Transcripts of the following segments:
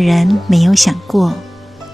人没有想过，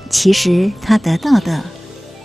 其实他得到的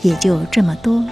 也就这么多。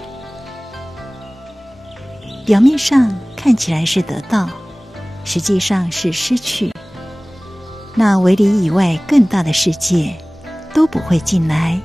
表面上看起来是得到，实际上是失去。那围篱以外更大的世界都不会进来，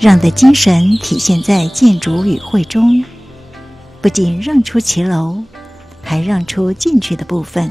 让的精神体现在建筑与会中。不仅让出骑楼，还让出进去的部分。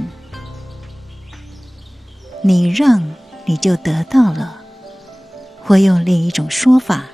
你让，你就得到了；或用另一种说法，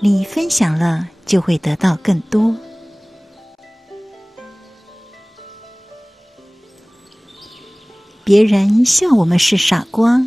你分享了，就会得到更多。别人笑我们是傻瓜，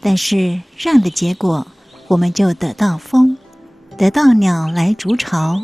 但是让的结果，我们就得到风，得到鸟来筑巢。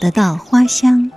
得到花香，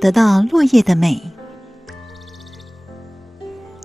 得到落叶的美，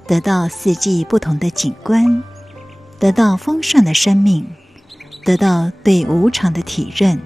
得到四季不同的景观，得到丰盛的生命，得到对无常的体认。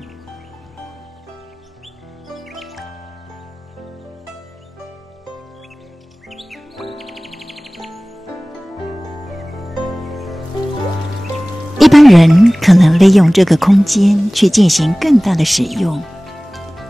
一般人可能利用这个空间去进行更大的使用。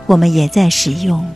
我们也在使用，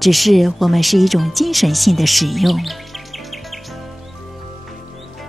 只是我们是一种精神性的使用，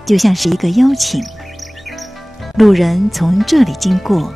就像是一个邀请。路人从这里经过，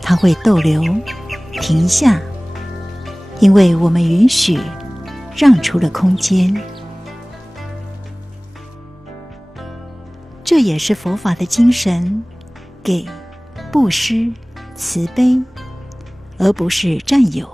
他会逗留，停下，因为我们允许，让出了空间。这也是佛法的精神，给布施、慈悲，而不是占有。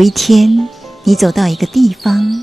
有一天，你走到一个地方，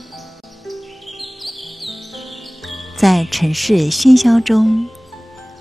在城市喧嚣中，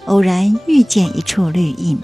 偶然遇见一处绿荫。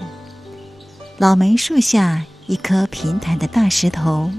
老梅树下一颗平坦的大石头，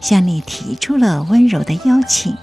向你提出了温柔的邀请。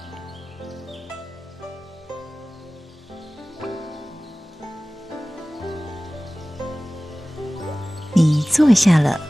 你坐下了，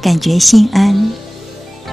感觉心安。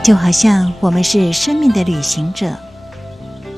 就好像我们是生命的旅行者，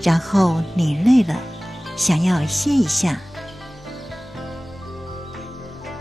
然后你累了，想要歇一下。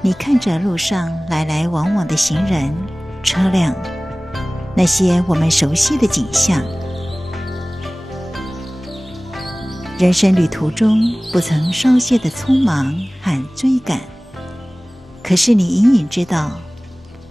你看着路上来来往往的行人、车辆，那些我们熟悉的景象。人生旅途中不曾稍歇的匆忙和追赶，可是你隐隐知道，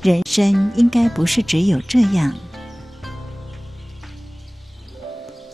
人生应该不是只有这样。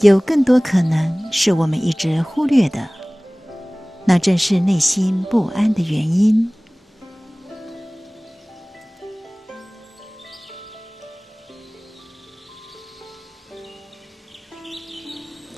有更多可能是我们一直忽略的，那正是内心不安的原因。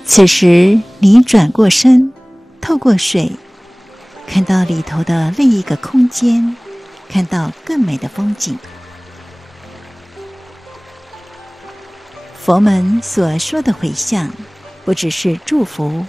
此时，你转过身，透过水，看到里头的另一个空间，看到更美的风景。佛门所说的回向，不只是祝福，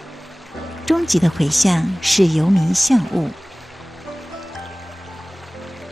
终极的回向是由迷向悟。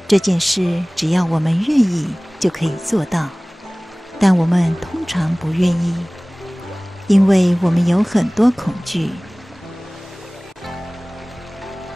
这件事只要我们愿意，就可以做到。但我们通常不愿意，因为我们有很多恐惧，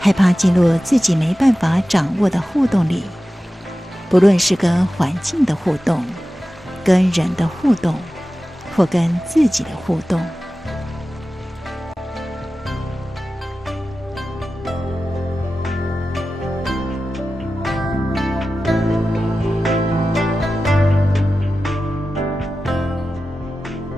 害怕进入自己没办法掌握的互动里，不论是跟环境的互动，跟人的互动。或跟自己的互动。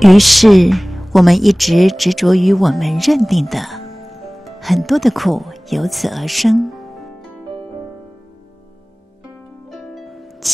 于是，我们一直执着于我们认定的，很多的苦由此而生。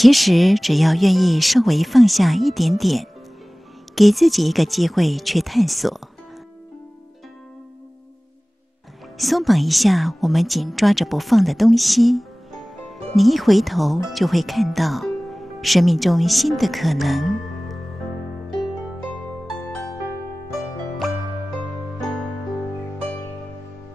其实，只要愿意稍微放下一点点，给自己一个机会去探索，松绑一下我们紧抓着不放的东西，你一回头就会看到生命中新的可能。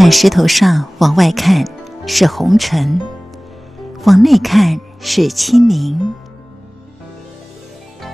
在石头上往外看是红尘，往内看是清明。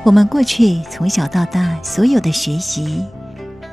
我们过去从小到大所有的学习，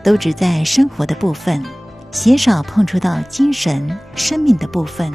都只在生活的部分，鲜少碰触到精神生命的部分。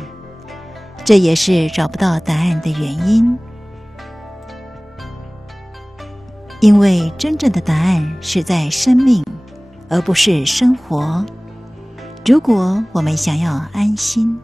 这也是找不到答案的原因，因为真正的答案是在生命，而不是生活。如果我们想要安心，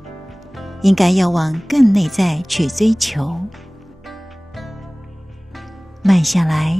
应该要往更内在去追求。慢下来，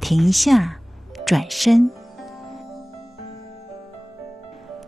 停下，转身。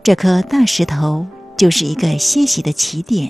这颗大石头就是一个歇息的起点。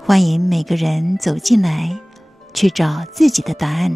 欢迎每个人走进来，去找自己的答案。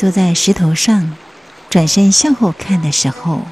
坐在石头上，转身向后看的时候，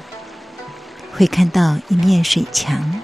会看到一面水墙。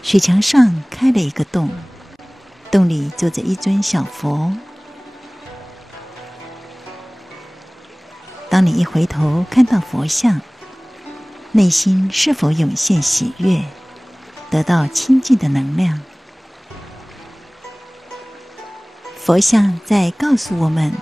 水墙上开了一个洞，洞里坐着一尊小佛。当你一回头看到佛像，内心是否涌现喜悦，得到清净的能量？佛像在告诉我们，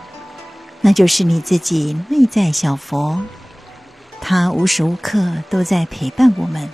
那就是你自己内在小佛，它无时无刻都在陪伴我们。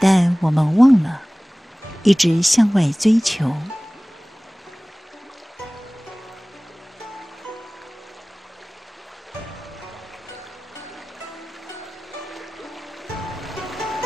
但我们忘了，一直向外追求。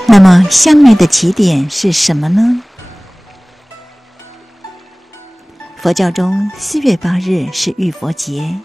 那么，向内的起点是什么呢？佛教中，四月八日是浴佛节，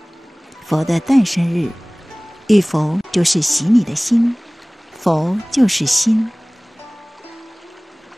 佛的诞生日。浴佛就是洗你的心，佛就是心。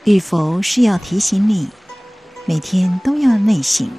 浴佛是要提醒你，每天都要内省，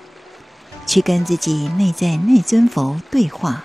去跟自己内在那尊佛对话，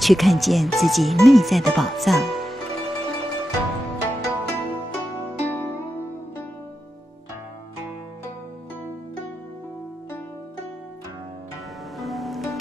去看见自己内在的宝藏。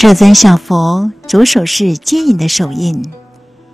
这尊小佛，左手是接引的手印，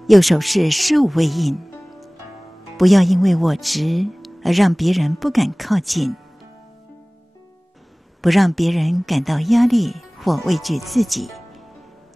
右手是十五位印。不要因为我执。而让别人不敢靠近，不让别人感到压力或畏惧自己，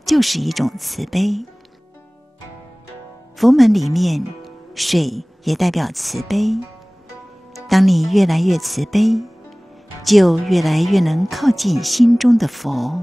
就是一种慈悲。佛门里面，水也代表慈悲。当你越来越慈悲，就越来越能靠近心中的佛。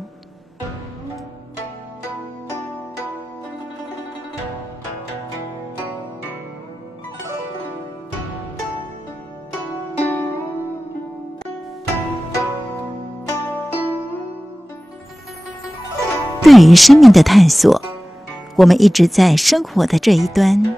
对于生命的探索，我们一直在生活的这一端，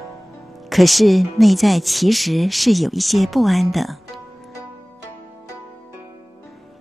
可是内在其实是有一些不安的，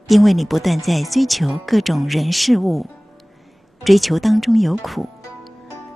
因为你不断在追求各种人事物，追求当中有苦，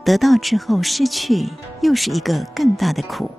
得到之后失去又是一个更大的苦，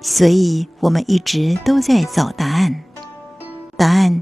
所以我们一直都在找答。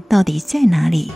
到底在哪里？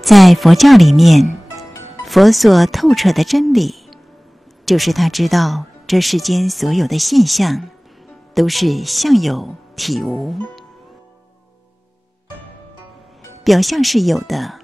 在佛教里面，佛所透彻的真理，就是他知道这世间所有的现象都是相有体无，表象是有的，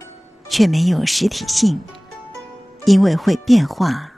却没有实体性。因为会变化，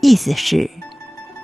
意思是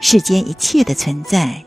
世间一切的存在，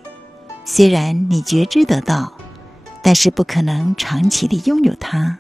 虽然你觉知得到，但是不可能长期的拥有它，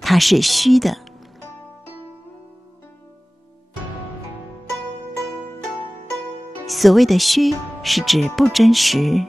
它是虚的。所谓的虚，是指不真实，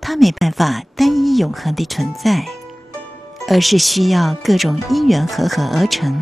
它没办法单一永恒的存在。而是需要各种因缘合合而成。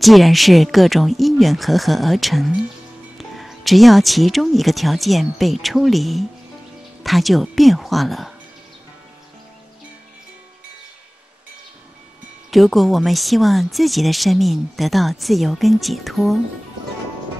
既然是各种因缘合合而成，只要其中一个条件被抽离，它就变化了。如果我们希望自己的生命得到自由跟解脱，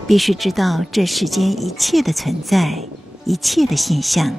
必须知道这世间一切的存在、一切的现象，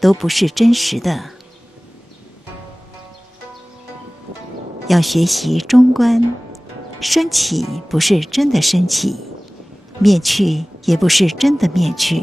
都不是真实的。要学习中观，升起不是真的升起，灭去也不是真的灭去。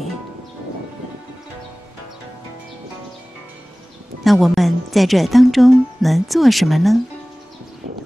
那我们在这当中能做什么呢？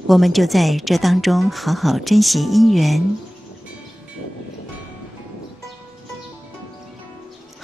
我们就在这当中好好珍惜因缘，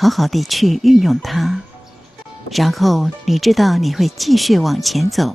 好好的去运用它，然后你知道你会继续往前走，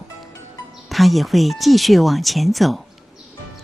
它也会继续往前走，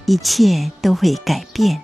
一切都会改变。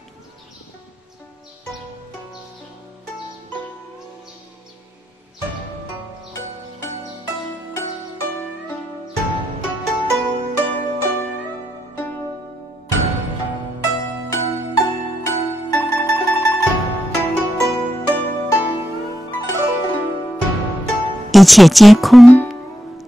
一切皆空，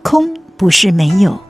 空不是没有。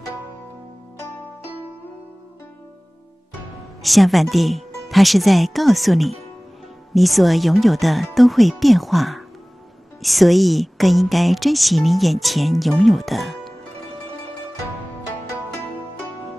相反地，它是在告诉你，你所拥有的都会变化，所以更应该珍惜你眼前拥有的。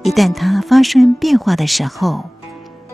一旦它发生变化的时候，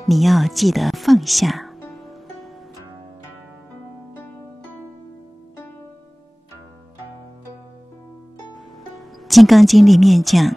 你要记得放下。《金刚经》里面讲，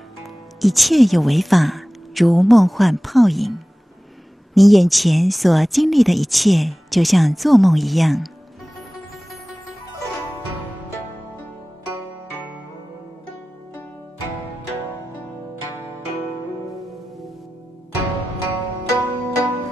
一切有为法，如梦幻泡影。你眼前所经历的一切，就像做梦一样。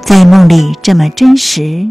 在梦里这么真实，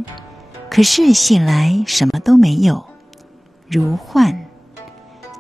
可是醒来什么都没有，如幻。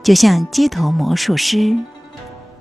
就像街头魔术师，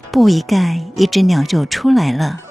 布一盖，一只鸟就出来了。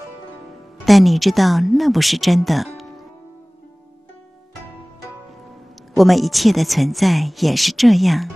但你知道那不是真的。我们一切的存在也是这样，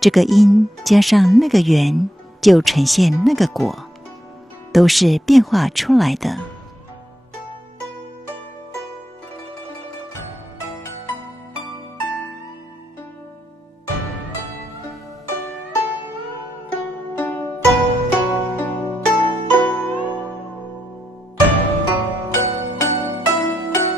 这个因加上那个缘，就呈现那个果，都是变化出来的。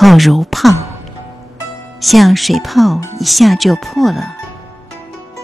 后如泡，像水泡一下就破了。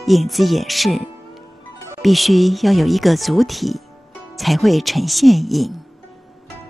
影子也是，必须要有一个主体，才会呈现影，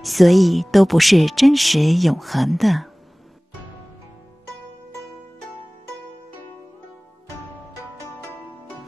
所以都不是真实永恒的。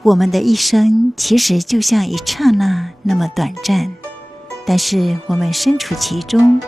我们的一生其实就像一刹那那么短暂，但是我们身处其中。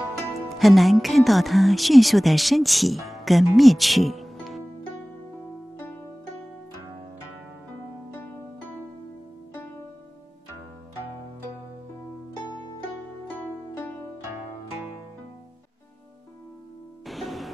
很难看到它迅速的升起跟灭去。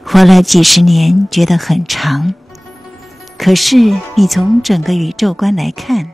活了几十年，觉得很长，可是你从整个宇宙观来看，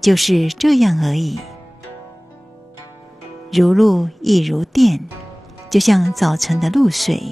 就是这样而已。如露亦如电。就像早晨的露水，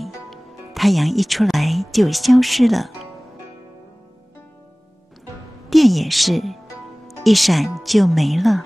太阳一出来就消失了。电也是，一闪就没了。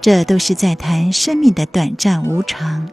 这都是在谈生命的短暂无常。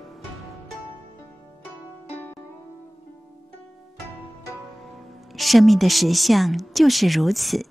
生命的实相就是如此。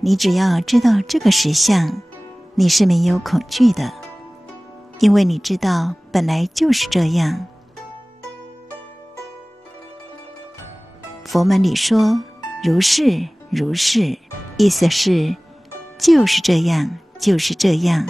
你只要知道这个实相，你是没有恐惧的。因为你知道，本来就是这样。佛门里说“如是如是”，意思是就是这样，就是这样。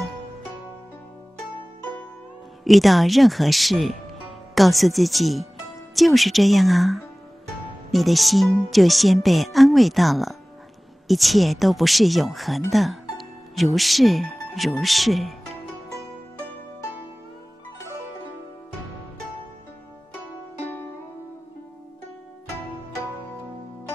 遇到任何事，告诉自己就是这样啊，你的心就先被安慰到了。一切都不是永恒的，如是如是。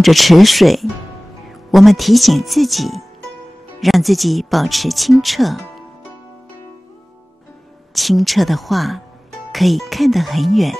望着池水，我们提醒自己，让自己保持清澈。清澈的话，可以看得很远，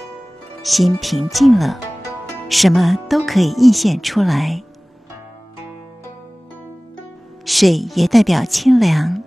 心平静了，什么都可以映现出来。水也代表清凉，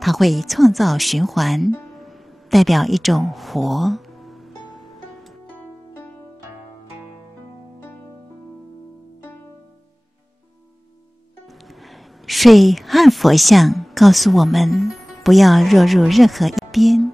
它会创造循环，代表一种活。水和佛像告诉我们，不要落入任何一边，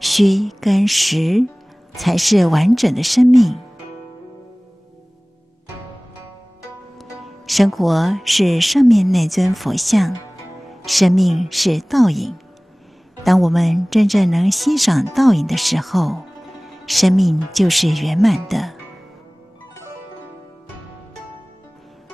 虚跟实才是完整的生命。生活是上面那尊佛像，生命是倒影。当我们真正能欣赏倒影的时候，生命就是圆满的。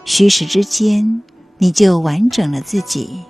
虚实之间。你就完整了自己。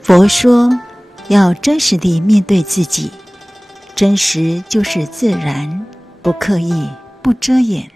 佛说，要真实地面对自己，真实就是自然，不刻意，不遮掩。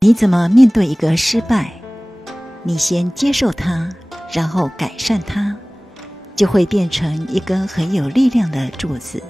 你怎么面对一个失败？你先接受它，然后改善它，就会变成一根很有力量的柱子。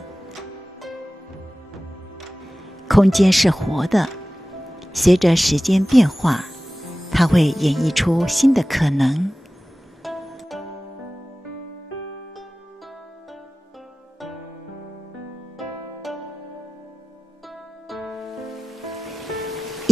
空间是活的，随着时间变化，它会演绎出新的可能。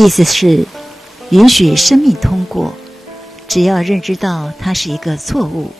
意思是，允许生命通过，只要认知到它是一个错误，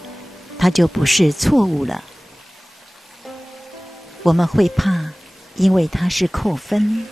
它就不是错误了。我们会怕，因为它是扣分。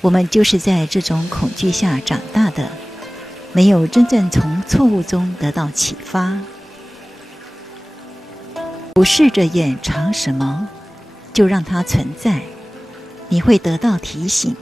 我们就是在这种恐惧下长大的，没有真正从错误中得到启发。不试着掩藏什么，就让它存在。你会得到提醒，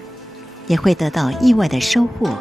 也会得到意外的收获。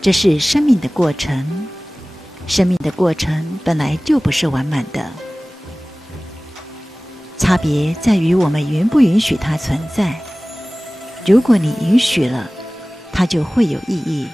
这是生命的过程，生命的过程本来就不是完满的，差别在于我们允不允许它存在。如果你允许了，它就会有意义。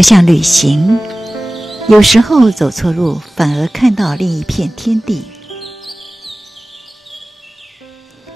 就像旅行，有时候走错路，反而看到另一片天地。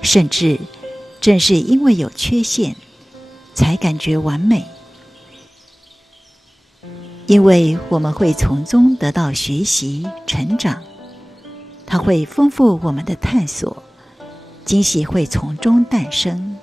甚至，正是因为有缺陷，才感觉完美。因为我们会从中得到学习、成长，它会丰富我们的探索，惊喜会从中诞生。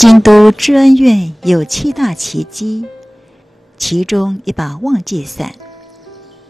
京都知恩院有七大奇迹，其中一把忘记伞，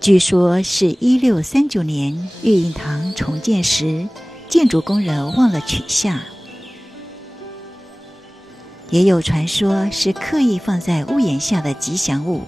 据说是一六三九年玉印堂重建时，建筑工人忘了取下。也有传说是刻意放在屋檐下的吉祥物，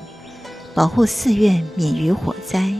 保护寺院免于火灾。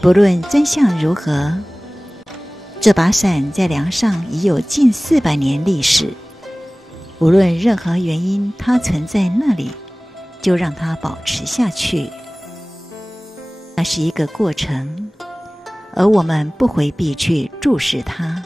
不论真相如何。这把伞在梁上已有近四百年历史，无论任何原因，它存在那里，就让它保持下去。那是一个过程，而我们不回避去注视它。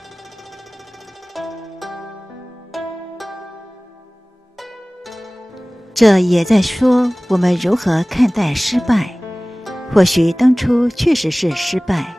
这也在说我们如何看待失败。或许当初确实是失败。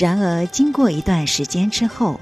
然而，经过一段时间之后，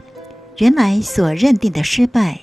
原来所认定的失败、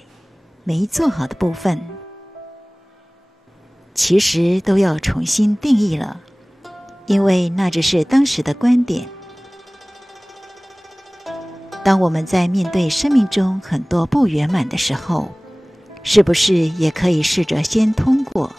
没做好的部分，其实都要重新定义了，因为那只是当时的观点。当我们在面对生命中很多不圆满的时候，是不是也可以试着先通过，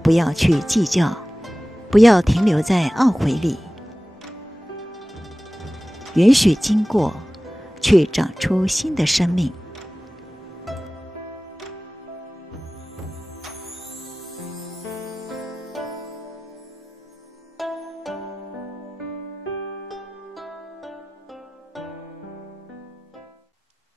不要去计较，不要停留在懊悔里，允许经过，去长出新的生命。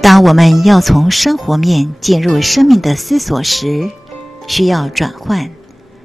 当我们要从生活面进入生命的思索时，需要转换，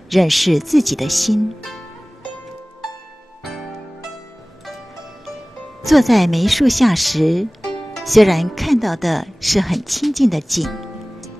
认识自己的心。坐在梅树下时，虽然看到的是很清静的景，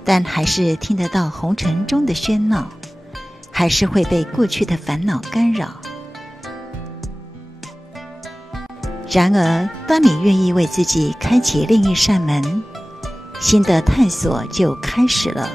但还是听得到红尘中的喧闹，还是会被过去的烦恼干扰。然而，当你愿意为自己开启另一扇门，新的探索就开始了。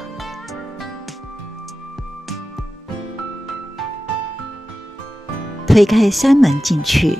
推开山门进去，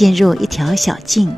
进入一条小径。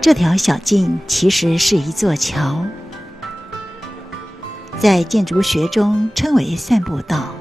这条小径其实是一座桥，在建筑学中称为散步道，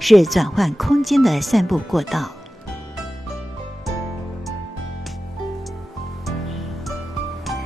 是转换空间的散步过道。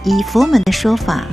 以佛门的说法，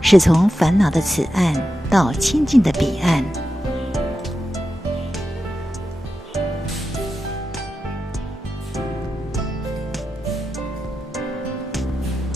是从烦恼的此岸到清净的彼岸。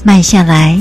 慢下来，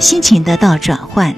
心情得到转换，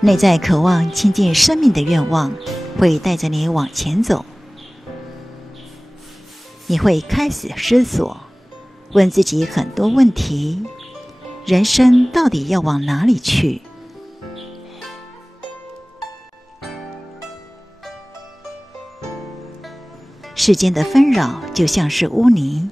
内在渴望亲近生命的愿望会带着你往前走。你会开始思索，问自己很多问题。人生到底要往哪里去？世间的纷扰就像是污泥，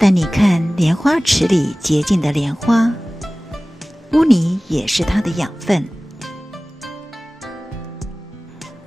带你看莲花池里洁净的莲花，污泥也是它的养分。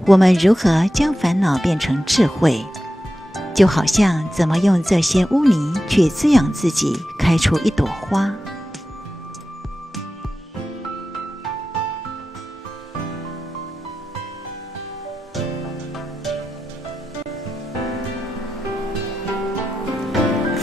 我们如何将烦恼变成智慧？就好像怎么用这些污泥去滋养自己，开出一朵花。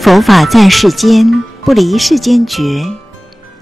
佛法在世间，不离世间觉，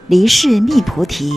离世觅菩提，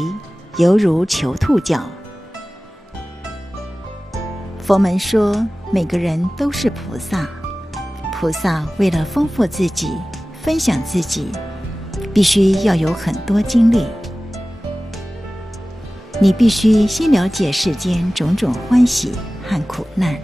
犹如求兔角。佛门说，每个人都是菩萨，菩萨为了丰富自己、分享自己，必须要有很多经历。你必须先了解世间种种欢喜和苦难，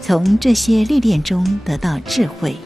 从这些历练中得到智慧。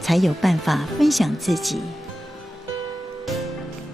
才有办法分享自己，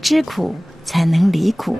知苦才能离苦，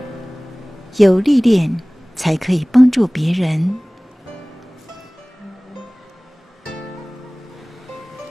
有历练才可以帮助别人。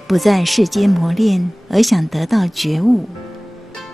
不在世间磨练而想得到觉悟，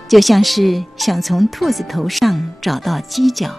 就像是想从兔子头上找到犄角。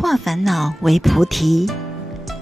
化烦恼为菩提。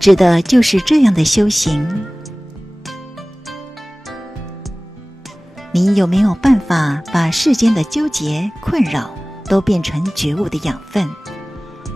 指的就是这样的修行。你有没有办法把世间的纠结、困扰都变成觉悟的养分，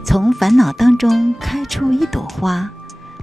从烦恼当中开出一朵花，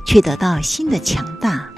去得到新的强大？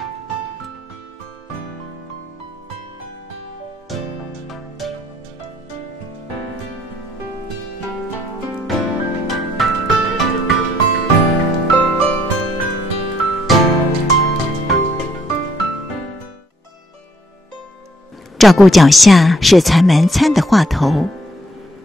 照顾脚下是禅门参的话头，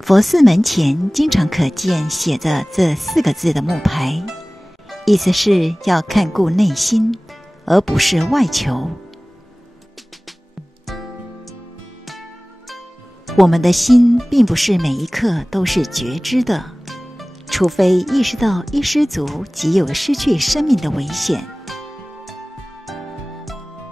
佛寺门前经常可见写着这四个字的木牌，意思是要看顾内心，而不是外求。我们的心并不是每一刻都是觉知的，除非意识到一失足即有失去生命的危险。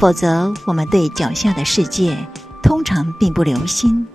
否则，我们对脚下的世界通常并不留心。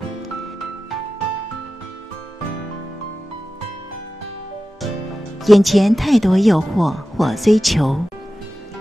眼前太多诱惑或追求，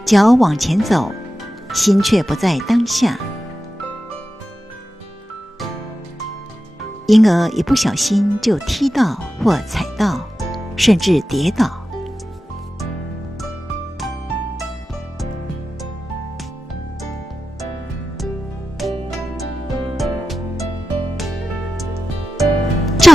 脚往前走，心却不在当下。因而一不小心就踢到或踩到，甚至跌倒。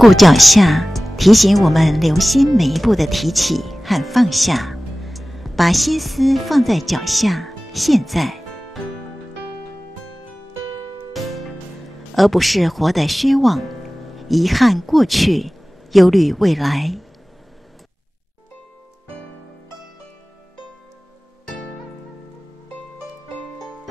顾脚下，提醒我们留心每一步的提起和放下，把心思放在脚下现在，而不是活得虚妄，遗憾过去，忧虑未来。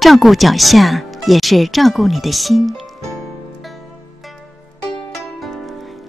照顾脚下。也是照顾你的心。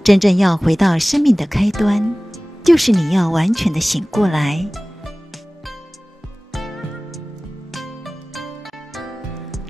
真正要回到生命的开端，就是你要完全的醒过来。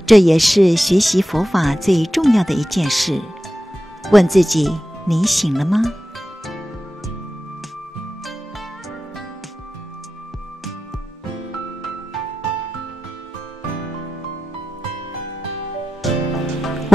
这也是学习佛法最重要的一件事。问自己：你醒了吗？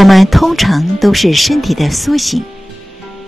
我们通常都是身体的苏醒，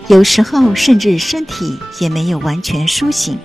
有时候甚至身体也没有完全苏醒。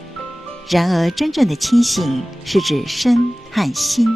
然而，真正的清醒是指身和心。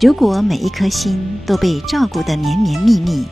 如果每一颗心都被照顾得绵绵密密，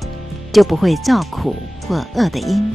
就不会造苦或恶的因。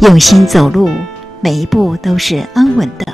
用心走路，每一步都是安稳的。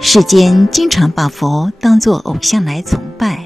世间经常把佛当作偶像来崇拜，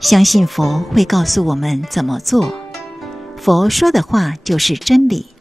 相信佛会告诉我们怎么做，佛说的话就是真理。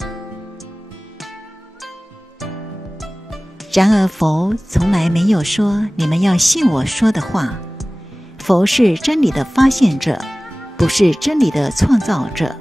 然而，佛从来没有说你们要信我说的话。佛是真理的发现者，不是真理的创造者。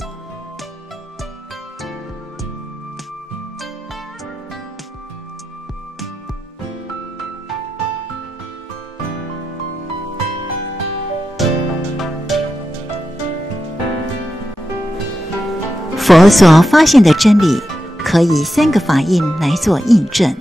佛所发现的真理，可以三个法印来做印证。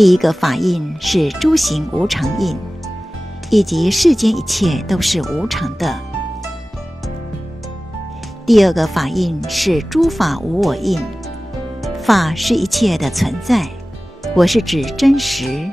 第一个法印是诸行无常印，以及世间一切都是无常的。第二个法印是诸法无我印，法是一切的存在，我是指真实，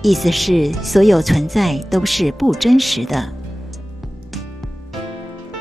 意思是所有存在都是不真实的，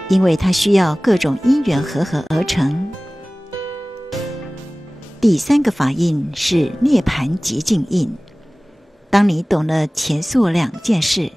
因为它需要各种因缘合合而成。第三个法印是涅盘极境印。当你懂了前述两件事，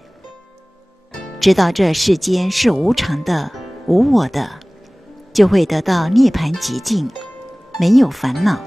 知道这世间是无常的、无我的，就会得到涅盘极境，没有烦恼。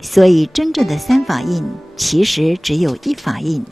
所以，真正的三法印其实只有一法印，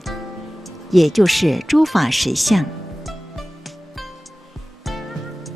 也就是诸法实相。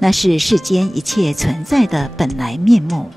那是世间一切存在的本来面目。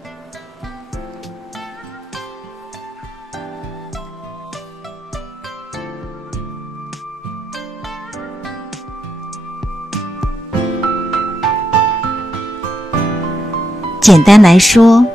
简单来说，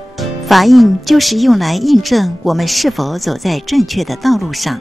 法印就是用来印证我们是否走在正确的道路上。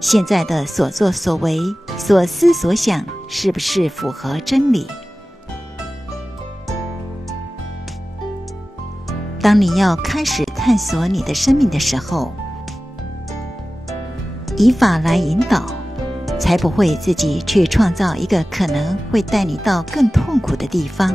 现在的所作所为、所思所想。是不是符合真理？当你要开始探索你的生命的时候，以法来引导，才不会自己去创造一个可能会带你到更痛苦的地方。